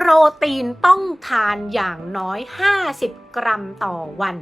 โปรตีนต้องทานอย่างน้อย 50 กรัมต่อวัน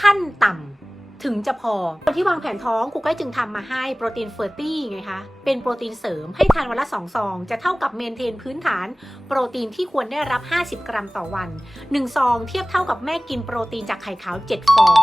ขั้นต่ำถึงจะพอคนที่วางแผนท้องครูก้อยจึงทำมาให้โปรตีนเฟอร์ตี้ไงคะ เป็นโปรตีนเสริมให้ทานวันละ2ซอง จะเท่ากับเมนเทนพื้นฐาน โปรตีนที่ควรได้รับ 50 กรัมต่อวัน 1 ซองเทียบเท่ากับแม่กินโปรตีนจากไข่ขาว 7 ฟอง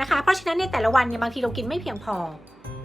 นะคะ เพราะฉะนั้นในแต่ละวันเนี่ยบางทีเรากินไม่เพียงพอ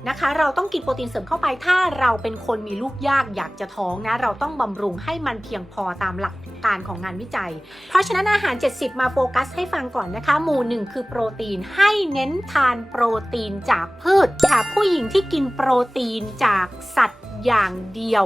นะคะ เราต้องกินโปรตีนเสริมเข้าไป ถ้าเราเป็นคนมีลูกยากอยากจะท้องนะ เราต้องบำรุงให้มันเพียงพอตามหลักการของงานวิจัย เพราะฉะนั้นอาหาร 70 มาโฟกัสให้ฟังก่อนนะคะ หมู่หนึ่งคือโปรตีน ให้เน้นทานโปรตีนจากพืชค่ะ ผู้หญิงที่กินโปรตีนจากสัตว์อย่างเดียว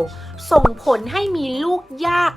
ส่งผลให้มีลูกยาก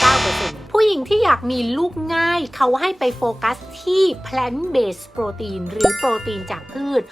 39%ผู้หญิงที่อยากมีลูกง่ายเขาให้ไปโฟกัสที่ plant based protein หรือโปรตีนจากพืช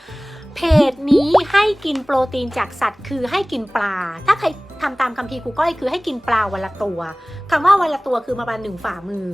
เพจนี้ให้กินโปรตีนจากสัตว์ คือให้กินปลา ถ้าใครทำตามคัมภีร์กูก้อยคือให้กินปลาวันละตัวคำว่าวันละตัวคือมาประมาณหนึ่งฝ่ามือ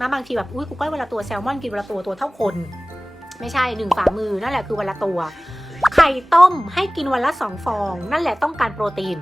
มาบางทีแบบอุ้ยกูก้อยวันละตัวแซลมอนกินวันละตัวตัวเท่าคน ไม่ใช่หนึ่งฝ่ามือนั่นแหละคือวันละตัว ไข่ต้มให้กินวันละสองฟอง นั่นแหละต้องการโปรตีน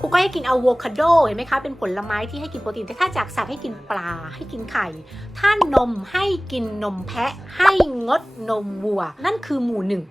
ครูก็ให้กินอะโวคาโดเห็นไหมคะเป็นผลไม้ที่ให้กินโปรตีนแต่ถ้าจากสัตว์ให้กินปลาให้กินไข่ ถ้านมให้กินนมแพะ ให้งดนมวัว นั่นคือหมู่หนึ่ง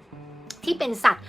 ที่เป็นสัตว์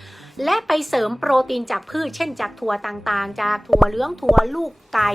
และไปเสริมโปรตีนจากพืช เช่นจากถั่วต่างๆ จากถั่วเหลืองถั่วลูกไก่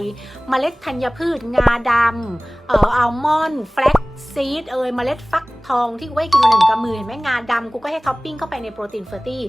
เมล็ดธัญพืช งาดำเอ่ออัลมอนด์แฟลก ซีดเอยเมล็ดฟักทองที่กูให้กินวันหนึ่งกำมือเห็นไหมงาดำกูก็ให้ท็อปปิ้งเข้าไปในโปรตีนเฟอร์ตี้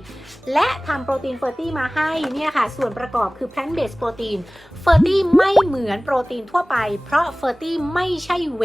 และทำโปรตีนเฟอร์ตี้มาให้เนี่ยค่ะ ส่วนประกอบคือ plant based protein เฟอร์ตี้ไม่เหมือนโปรตีนทั่วไป เพราะเฟอร์ตี้ไม่ใช่เว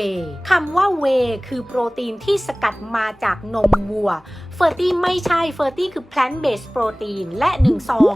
คำว่าเวคือโปรตีนที่สกัดมาจากนมวัวเฟอร์ตี้ไม่ใช่เฟอร์ตี้คือ plant based protein และ1ซอง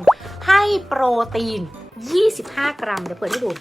ให้โปรตีน 25 กรัมเดี๋ยวเปิดให้ดู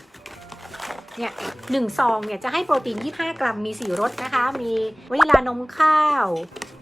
เนี่ยหนึ่งซองเนี่ยจะให้โปรตีน 25 กรัมมี 4รสนะคะ มีวานิลานมข้าว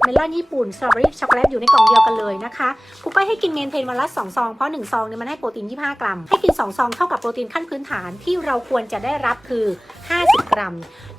เมลอนญี่ปุ่นสตรอเบอรี่ช็อกโกแลตอยู่ในกล่องเดียวกันเลยนะคะครูก้อยให้กินเมนเทนวันละ2ซองเพราะ1ซองเนี่ยมันให้โปรตีน 25 กรัม ให้กิน 2 ซองเท่ากับโปรตีนขั้นพื้นฐานที่เราควรจะได้รับคือ 50 กรัม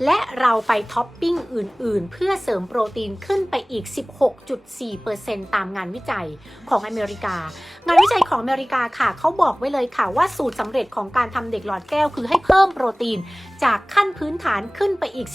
และเราไปท็อปปิ้งอื่น ๆ เพื่อเสริมโปรตีนขึ้นไปอีก 16.4%ตามงานวิจัยของอเมริกา งานวิจัยของอเมริกาค่ะเขาบอกไว้เลยค่ะว่าสูตรสำเร็จของการทำเด็กหลอดแก้วคือให้เพิ่มโปรตีน จากขั้นพื้นฐานขึ้นไปอีก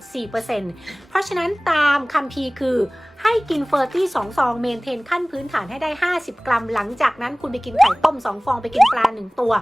16.4%เพราะฉะนั้นตามคัมภีคือให้กินเฟอร์ตี้2ซองเมนเทนขั้นพื้นฐานให้ได้ 50 กรัม หลังจากนั้นคุณไปกินไข่ต้ม 2 ฟองไปกินปลา 1 ตัว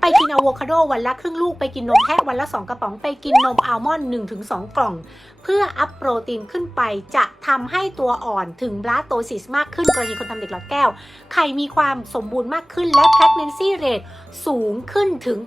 ไปกินอะโวคาโดวันละครึ่งลูก ไปกินนมแพะวันละ 2 กระป๋อง ไปกินนมอัลมอนด์1-2 กล่อง เพื่ออัพโปรตีนขึ้นไปจะทำให้ตัวอ่อนถึงบลาโตซิสมากขึ้นกรณีคนทำเด็กหลอดแก้ว ไข่มีความสมบูรณ์มากขึ้นและ pregnancy rate สูงขึ้นถึง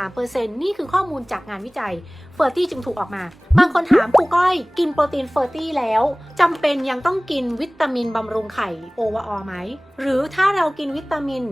83%นี่คือข้อมูลจากงานวิจัยเฟอร์ตี้จึงถูกออกมา บางคนถามครูก้อยกินโปรตีนเฟอร์ตี้แล้วจำเป็นยังต้องกินวิตามินบำรุงไข่โอวาอไหม หรือถ้าเรากินวิตามิน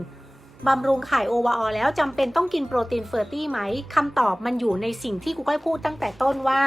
บำรุงไข่โอวาอแล้วจำเป็นต้องกินโปรตีนเฟอร์ตี้ไหมคำตอบมันอยู่ในสิ่งที่ครูก้อยพูดตั้งแต่ต้นว่า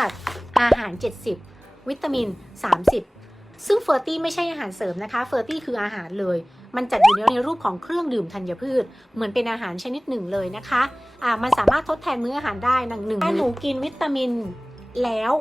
อาหาร 70 วิตามิน 30ซึ่งเฟอร์ตี้ไม่ใช่อาหารเสริมนะคะ เฟอร์ตี้คืออาหารเลย มันจัดอยู่ในรูปของเครื่องดื่มธัญพืช เหมือนเป็นอาหารชนิดหนึ่งเลยนะคะอ่ามันสามารถทดแทนมื้ออาหารได้หนึ่งหนึ่งถ้าหนูกินวิตามินแล้ว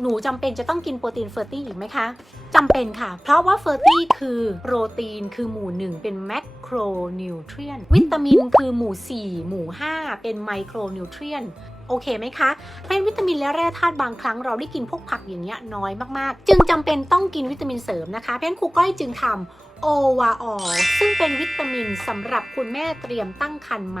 หนูจำเป็นจะต้องกินโปรตีนเฟอร์ตี้อีกไหมคะจำเป็นค่ะ เพราะว่าเฟอร์ตี้คือโปรตีนคือหมู่หนึ่งเป็นแมคโครนิวเทรียนวิตามินคือหมู่ 4 หมู่ 5 เป็นไมโครนิวเทรียนโอเคไหมคะเพราะฉะนั้นวิตามินและแร่ธาตุบางครั้งเราได้กินพวกผักอย่างเงี้ยน้อยมากๆ จึงจำเป็นต้องกินวิตามินเสริมนะคะ เพราะฉะนั้นครูก้อยจึงทำ โอวาออซึ่งเป็นวิตามินสำหรับคุณแม่เตรียมตั้งครรภ์ม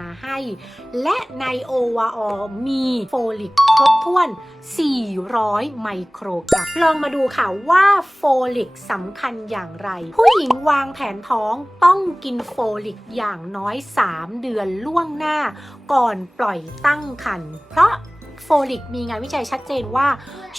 าให้ และในโอวาออมีโฟลิกครบถ้วน 400 ไมโครกรัม ลองมาดูค่ะว่าโฟลิกสำคัญอย่างไร ผู้หญิงวางแผนท้องต้องกินโฟลิกอย่างน้อย 3 เดือนล่วงหน้า ก่อนปล่อยตั้งครรภ์เพราะ โฟลิกมีงานวิจัยชัดเจนว่า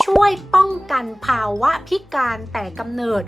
ช่วยป้องกันภาวะพิการแต่กำเนิด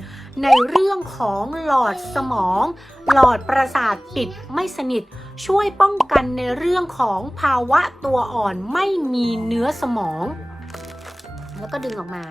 ในเรื่องของหลอดสมอง หลอดประสาทปิดไม่สนิท ช่วยป้องกันในเรื่องของภาวะตัวอ่อนไม่มีเนื้อสมอง แล้วก็ดึงออกมา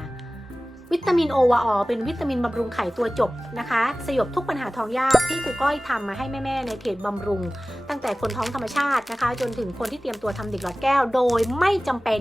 วิตามินโอวาออเป็นวิตามินบำรุงไข่ตัวจบนะคะ สยบทุกปัญหาท้องยากที่ครูก้อยทำมาให้แม่ๆในเพจบำรุง ตั้งแต่คนท้องธรรมชาตินะคะ จนถึงคนที่เตรียมตัวทำเด็กหลอดแก้ว โดยไม่จำเป็น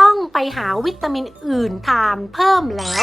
ต้องไปหาวิตามินอื่นทานเพิ่มแล้ว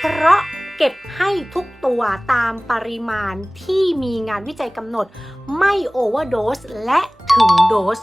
เพราะเก็บให้ทุกตัวตามปริมาณที่มีงานวิจัยกำหนด ไม่โอเวอร์โดสและถึงโดส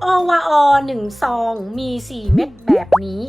โอวาอ1ซองมี 4 เม็ดแบบนี้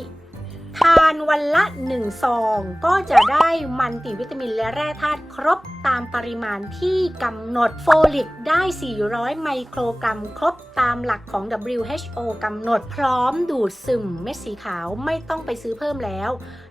ทานวันละ 1 ซอง ก็จะได้มันติวิตามินและแร่ธาตุครบตามปริมาณที่กำหนดโฟลิกได้ 400 ไมโครกรัม ครบตามหลักของ WHO กำหนดพร้อมดูดซึมเม็ดสีขาวไม่ต้องไปซื้อเพิ่มแล้ว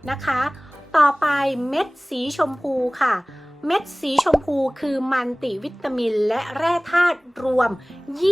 นะคะ ต่อไปเม็ดสีชมพูค่ะเม็ดสีชมพูคือมันติวิตามินและแร่ธาตุรวม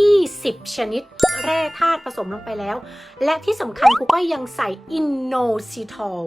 20 ชนิด แร่ธาตุผสมลงไปแล้ว และที่สำคัญครูก็ยังใส่อินโนซิทอล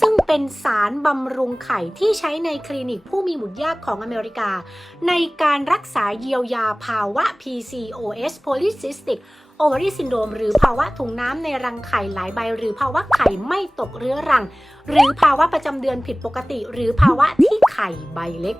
ซึ่งเป็นสารบำรุงไข่ที่ใช้ในคลินิกผู้มีบุตรยากของอเมริกา ในการรักษาเยียวยาภาวะ PCOS Polycystic Ovary Syndrome หรือภาวะถุงน้ำในรังไข่หลายใบ หรือภาวะไข่ไม่ตกเรื้อรัง หรือภาวะประจำเดือนผิดปกติ หรือภาวะที่ไข่ใบเล็ก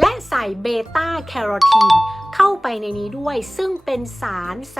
และใส่เบต้าแคโรทีนเข้าไปในนี้ด้วย ซึ่งเป็นสารส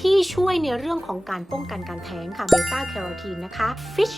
ที่ช่วยในเรื่องของการป้องกันการแท้งค่ะเบต้าแคโรทีนนะคะ Fish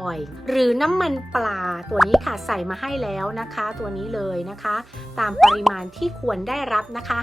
Oil หรือน้ำมันปลาตัวนี้ค่ะใส่มาให้แล้วนะคะ ตัวนี้เลยนะคะ ตามปริมาณที่ควรได้รับนะคะ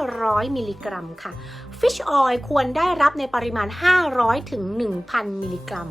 500 มิลลิกรัมค่ะ Fish Oil ควรได้รับในปริมาณ 500 ถึง 1,000 มิลลิกรัม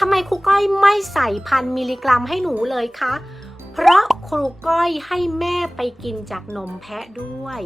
ทำไมครูก้อยไม่ใส่พันมิลลิกรัมให้หนูเลยคะ เพราะครูก้อยให้แม่ไปกินจากนมแพะด้วย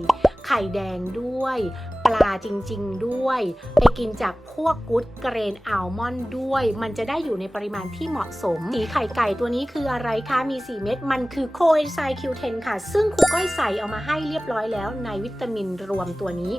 ไข่แดงด้วย ปลาจริงๆด้วย ไปกินจากพวกกุดเกรนอัลมอนด์ด้วย มันจะได้อยู่ในปริมาณที่เหมาะสม สีไข่ไก่ตัวนี้คืออะไรคะ มี 4 เม็ด มันคือโคเอนไซม์ Q10 ค่ะ ซึ่งครูก้อยใส่เอามาให้เรียบร้อยแล้วในวิตามินรวมตัวนี้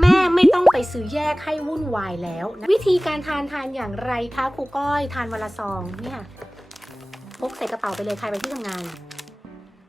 แม่ไม่ต้องไปซื้อแยกให้วุ่นวายแล้วนะวิธีการทานทานอย่างไรคะครูก้อยทานวันละซองเนี่ย พกใส่กระเป๋าไปเลยใครไปที่ทำงาน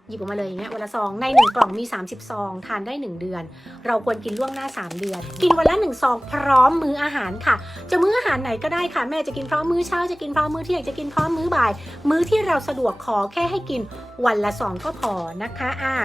หยิบออกมาเลยอย่างเงี้ยวันละซองในหนึ่งกล่องมี 30 ซอง ทานได้ 1 เดือน เราควรกินล่วงหน้า 3 เดือน กินวันละ1ซองพร้อมมื้ออาหารค่ะ จะมื้ออาหารไหนก็ได้ค่ะ แม่จะกินพร้อมมื้อเช้าจะกินพร้อมมื้อเที่ยงจะกินพร้อมมื้อบ่าย มื้อที่เราสะดวกขอแค่ให้กินวันละซองก็พอนะคะอ่า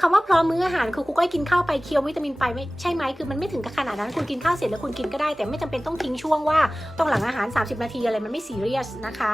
คำว่าพร้อมมื้ออาหารคือครูก้อยกินข้าวไปเคี้ยววิตามินไปไม่ใช่ไหมคือมันไม่ถึงกับขนาดนั้นคุณกินข้าวเสร็จแล้วคุณกินก็ได้ แต่ไม่จำเป็นต้องทิ้งช่วงว่าต้องหลังอาหาร 30 นาทีอะไรมันไม่ซีเรียสนะคะ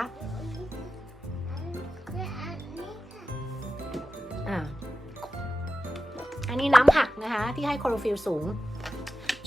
อันนี้น้ำผักนะคะ ที่ให้คลอโรฟิลสูง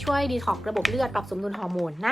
ช่วยดีท็อกระบบเลือดปรับสมดุลฮอร์โมนนะ